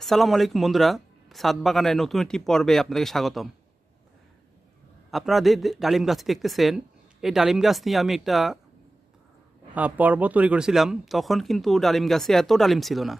আসসালামু আলাইকুম বন্ধুরা। সাত বাগানের নতুন একটি পর্বে আপনাদেরকে স্বাগতম। আপনারা যে ডালিম গাছটি দেখতেছেন। এই ডালিম গাছ নিয়ে আমি একটা পর্ব তৈরি করেছিলাম। তখন কিন্তু ডালিম গাছে এত ডালিম ছিল না।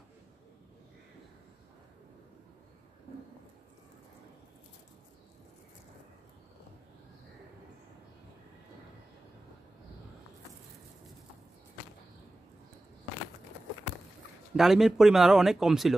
ডালিমের পরিমাণ আরও অনেক কম ছিল।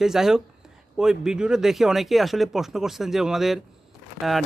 সে যাই হোক, ওই ভিডিওটা দেখে অনেকেই আসলে প্রশ্ন করছেন যে আমাদের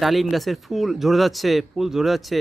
ডালিম গাছের ফুল ঝরে যাচ্ছে, ফুল ঝরে যাচ্ছে।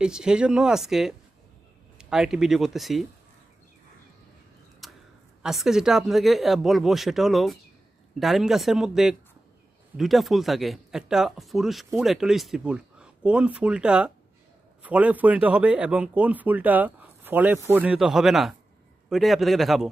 এই সেই জন্য আজকে আরেকটি ভিডিও করতেছি। আজকে যেটা আপনাদেরকে বলব সেটা হলো, ডালিম গাছের মধ্যে দুইটা ফুল থাকে। একটা পুরুষ ফুল, একটা হলো স্ত্রী ফুল। কোন ফুলটা ফলে পরিণত হবে এবং কোন ফুলটা ফলে পরিণত হবে না, ওইটাই আপনাদেরকে দেখাবো।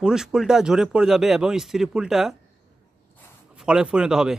পুরুষ ফুলটা ঝরে পড়ে যাবে এবং স্ত্রী ফুলটা ফলে পরিণত হবে।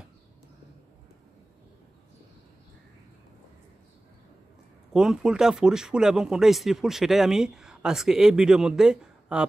কোন ফুলটা পুরুষ ফুল এবং কোনটা স্ত্রী ফুল সেটাই আমি আজকে এই ভিডিওর মধ্যে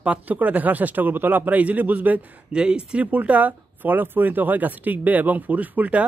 পার্থক্যটা দেখার চেষ্টা করব। তাহলে আপনারা ইজিলি বুঝবেন যে স্ত্রী ফুলটা ফলে পরিণত হয়, গাছে টিকবে এবং পুরুষ ফুলটা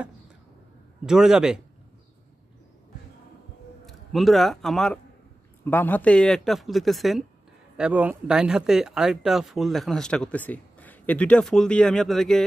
ঝরে যাবে। বন্ধুরা, আমার বাম হাতে একটা ফুল দেখতেছেন। এবং ডাইন হাতে আরেকটা ফুল দেখানোর চেষ্টা করতেছি। এই দুইটা ফুল দিয়ে আমি আপনাদেরকে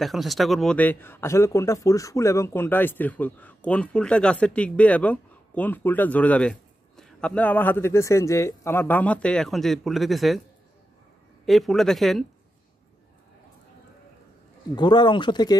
দেখানোর চেষ্টা করব যে আসলে কোনটা পুরুষ ফুল এবং কোনটা স্ত্রী ফুল। কোন ফুলটা গাছে টিকবে এবং কোন ফুলটা ঝরে যাবে। আপনারা আমার হাতে দেখতেছেন যে আমার বাম হাতে এখন যে ফুলটা দেখতেছেন, এই ফুলটা দেখেন গোড়ার অংশ থেকে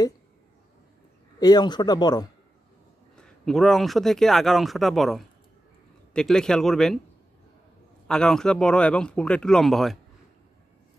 এই অংশটা বড়। গোড়ার অংশ থেকে আগার অংশটা বড়। দেখলে খেয়াল করবেন আগার অংশটা বড় এবং ফুলটা একটু লম্বা হয়।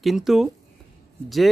কিন্তু যে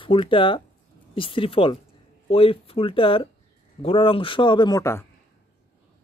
ফুলটা স্ত্রী ফল ওই ফুলটার গোড়ার অংশ হবে মোটা।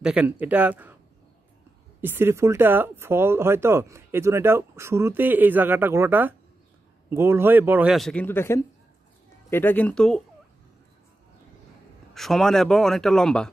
দেখেন, এটা স্ত্রী ফুলটা ফল হয়তো এই জন্য এটা শুরুতে এই জায়গাটা, গোড়াটা গোল হয়ে বড় হয়ে আসে। কিন্তু দেখেন, এটা কিন্তু সমান এবং অনেকটা লম্বা।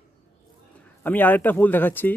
আমি আরেকটা ফুল দেখাচ্ছি।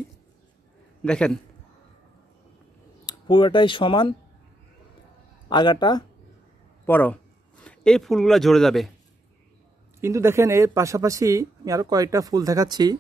দেখেন। পুরোটাই সমান, আগাটা বড়। এই ফুলগুলো ঝরে যাবে। কিন্তু দেখেন, এর পাশাপাশি আমি আরও কয়েকটা ফুল দেখাচ্ছি।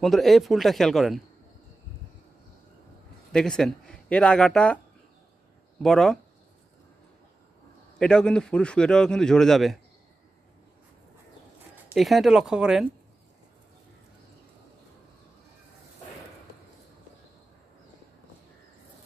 বন্ধুরা, এই ফুলটা খেয়াল করেন। দেখেছেন? এর আগাটা বড়। এটাও কিন্তু ফুল, এটাও কিন্তু ঝরে যাবে। এখানে এটা লক্ষ্য করেন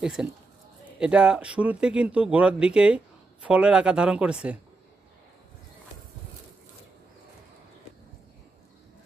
দেখছেন, এটা শুরুতে কিন্তু গোড়ার দিকে ফলের আকার ধারণ করেছে।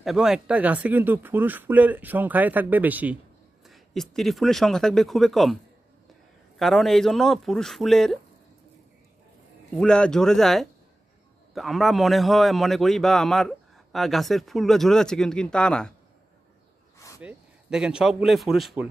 এবং একটা গাছে কিন্তু পুরুষ ফুলের সংখ্যায় থাকবে বেশি। স্ত্রী ফুলের সংখ্যা থাকবে খুবই কম। কারণ এই জন্য পুরুষ ফুলেরগুলা ঝরে যায়। তো আমরা মনে হয়, মনে করি বা আমার গাছের ফুলগুলো ঝরে যাচ্ছে, কিন্তু কিন্তু তা না। দেখেন, সবগুলোই পুরুষ ফুল।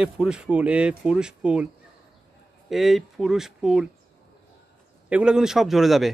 এই পুরুষ ফুল, এ পুরুষ ফুল, এই পুরুষ ফুল। এগুলো কিন্তু সব ঝরে যাবে।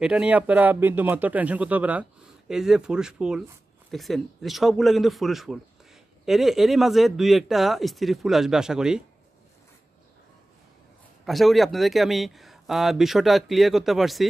এটা নিয়ে আপনারা বিন্দু মাত্র টেনশন করতে হবে না। এই যে পুরুষ ফুল, দেখছেন? এই সবগুলো কিন্তু পুরুষ ফুল। এর এরই মাঝে দুই একটা স্ত্রী ফুল আসবে, আশা করি। আশা করি আপনাদেরকে আমি বিষয়টা ক্লিয়ার করতে পারছি।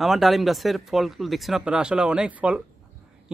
আমার ডালিম গাছের ফলগুলো দেখছেন আপনারা? আসলে অনেক ফল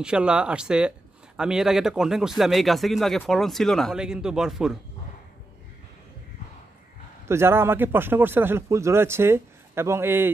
ইনশাল্লাহ আসছে। আমি এর আগে একটা কন্টেন্ট করছিলাম এই গাছে কিন্তু আগে ফলন ছিল না। ফলে কিন্তু ভরপুর। তো যারা আমাকে প্রশ্ন করছেন আসলে ফুল যাচ্ছে এবং এই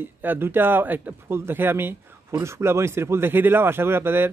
দুইটা একটা ফুল দেখে আমি পুরুষ ফুল এবং স্ত্রী ফুল দেখিয়ে দিলাম। আশা করি আপনাদের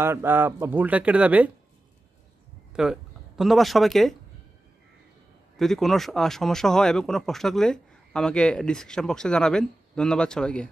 আর ভুলটা কেটে যাবে। তো ধন্যবাদ সবাইকে। যদি কোনো সমস্যা হয় এবং কোনো প্রশ্ন থাকলে আমাকে ডিসক্রিপশন বক্সে জানাবেন। ধন্যবাদ সবাইকে।